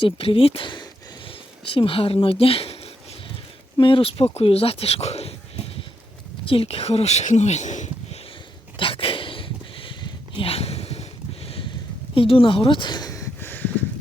Всім привіт, всім гарного дня. Миру, спокою, затишку. Тільки хороших новин. Так, я йду на город.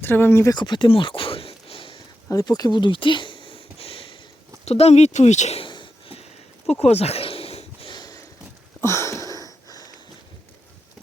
Треба мені викопати морку. Але поки буду йти, то дам відповідь по козах. О.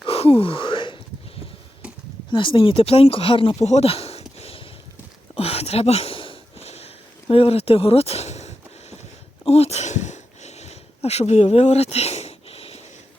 Фух. У нас нині тепленько, гарна погода. О, треба виорати город. От. А щоб його виорати,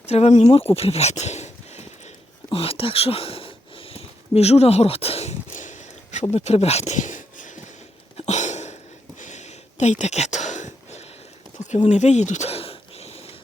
треба мені морку прибрати. О, так що біжу на город, щоб прибрати. О. Та й таке то. Поки вони виїдуть,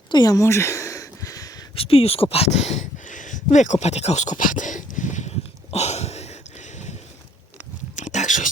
то я може вспію скопати. Викопати, кав скопати. Так, щось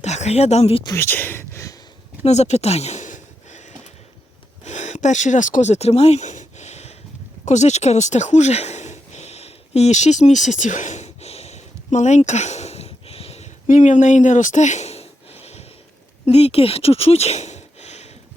Так, а я дам відповідь на запитання. Перший раз кози тримаємо. Козичка росте хуже. Їй 6 місяців. Маленька. Вім'я в неї не росте. Ліки чуть-чуть.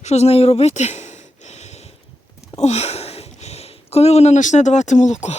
Що з нею робити? О, коли вона почне давати молоко.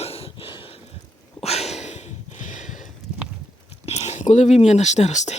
Коли вім'я почне рости.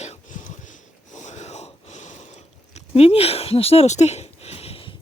Вім'я почне рости,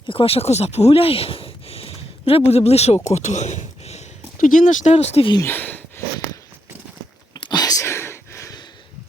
як ваша коза погуляє, вже буде ближче окоту. Тоді почне рости вім'я. Ось.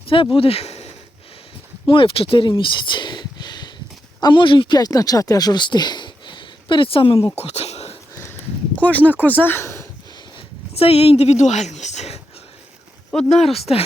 Це буде моє в 4 місяці. А може і в 5 почати аж рости перед самим окотом. Кожна коза це є індивідуальність. Одна росте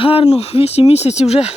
гарно, 8 місяців вже,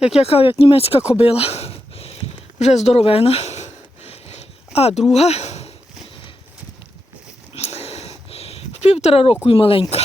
як я кажу, як німецька кобила, вже здоровена. А друга в півтора року і маленька.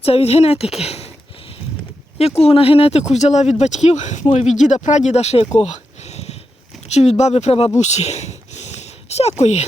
Це від генетики. Яку вона генетику взяла від батьків, може від діда прадіда ще якого, чи від баби прабабусі. Всякої.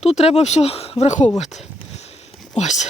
Тут треба все враховувати. Ось.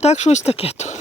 Так щось таке то.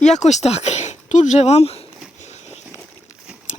Якось так. Тут же вам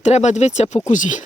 треба дивитися по кузі.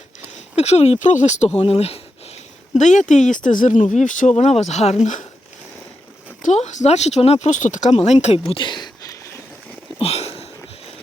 Якщо ви її проглистогонили, даєте їй їсти зерну і все, вона у вас гарна, то значить вона просто така маленька і буде. О.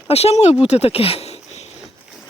А ще може бути таке,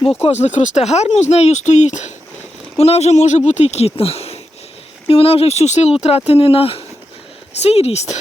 бо козлик росте гарно, з нею стоїть, вона вже може бути і кітна. І вона вже всю силу тратить не на свій ріст,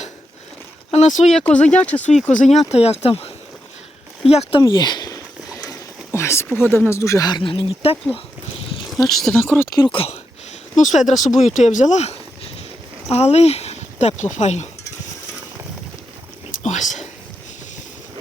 а на своє козеня чи свої козенята, як там як там є. Ось, погода в нас дуже гарна, нині тепло. Бачите, на короткий рукав. Ну, сведра з собою то я взяла, але тепло файно. Ось.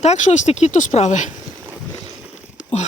Так що ось такі то справи. О.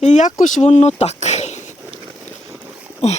І якось воно так. О.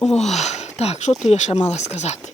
О, так, що тут я ще мала сказати?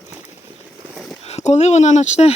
Коли вона почне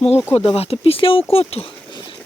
молоко давати? Після окоту.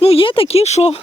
Ну, є такі, що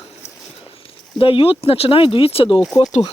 дають, починають доїтися до окоту.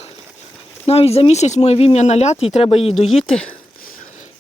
Навіть за місяць моє вім'я наляти і треба її доїти,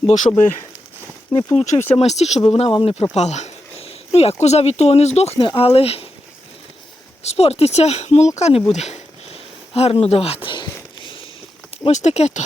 бо щоб не получився мастіт, щоб вона вам не пропала. Ну як, коза від того не здохне, але спортиться, молока не буде гарно давати. Ось таке то.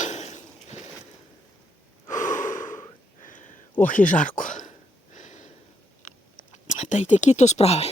Ох і жарко. Та й такі то справи.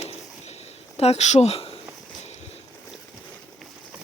Так що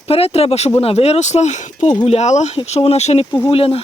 вперед треба, щоб вона виросла, погуляла, якщо вона ще не погуляна,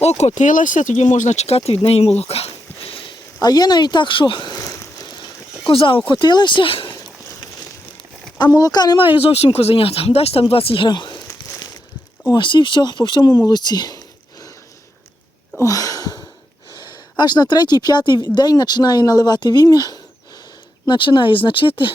окотилася, тоді можна чекати від неї молока. А є навіть так, що коза окотилася, а молока немає зовсім козенята. Дасть там 20 грам. Ось і все, по всьому молоці. О. Аж на третій, п'ятий день починає наливати вім'я, починає значити.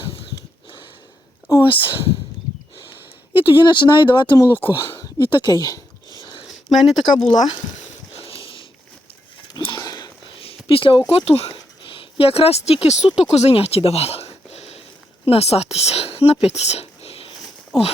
Ось. І тоді починає давати молоко. І таке є. У мене така була. Після окоту якраз тільки суто козеняті давала. Насатися, напитися. О.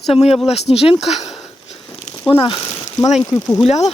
Це моя була сніжинка. Вона маленькою погуляла.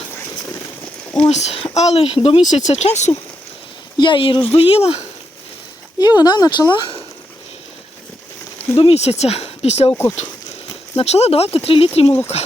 Ось, але до місяця часу я її роздоїла, і вона почала до місяця після окоту почала давати 3 літри молока.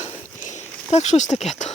Так щось таке то.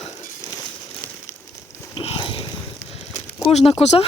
Кожна коза,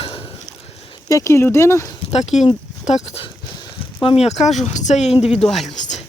як і людина, так і так вам я кажу, це є індивідуальність.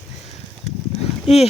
І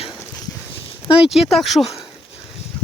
навіть є так, що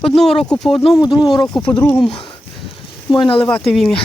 одного року по одному, другого року по другому можна наливати в ім'я.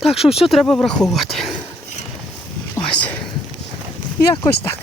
Так що все треба враховувати. Ось. Якось так.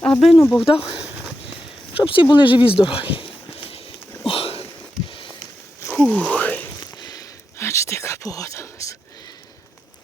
Аби ну Бог дав, щоб всі були живі, здорові. О. Фух. Бачите, яка погода у нас.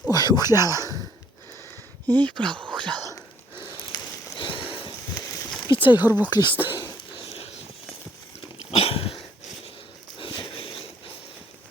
Ой, ухляла. Їй право ухляла. Під цей горбок лізти.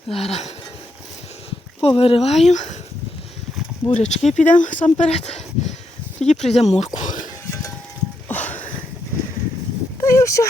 Зараз повириваємо. Бурячки підемо сам перед. Тоді прийдемо морку. О. Та і все.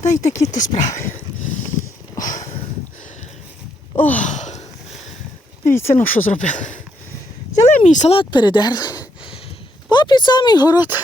Та й такі то справи. О. О. Дивіться, ну що зробили. Взяли мій салат передерли. Попід самий город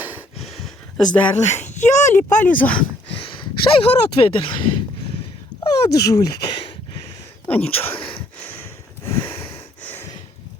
здерли. Йолі палі з вами. Ще й город видерли. От жуліки. Ну нічого.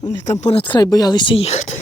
Вони там понад край боялися їхати.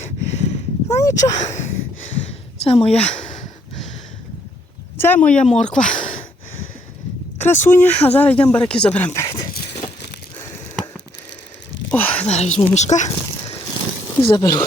Ну нічого. Це моя. Це моя морква. Красуня, а зараз йдемо бараки заберемо перед. О, зараз візьму мішка і заберу.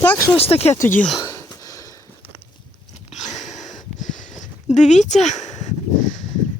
Так що ось таке то діло. Дивіться,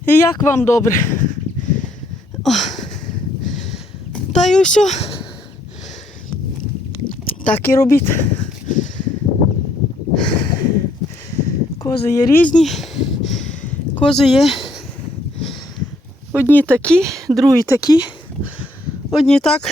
як вам добре. О. Та й усе. Так і робіть. Кози є різні. Кози є одні такі, другі такі. Одні так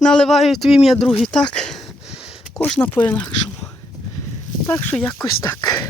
наливають в ім'я, другі так. Кожна по-інакшому. Так що якось так.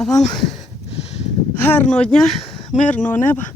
А вам гарного дня, мирного неба,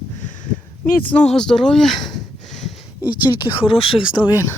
міцного здоров'я і тільки хороших новин.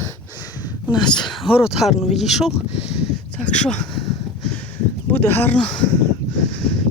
У нас город гарно відійшов, так що буде гарно,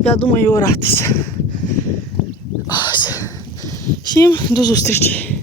я думаю, оратися. Ось. Всім до зустрічі.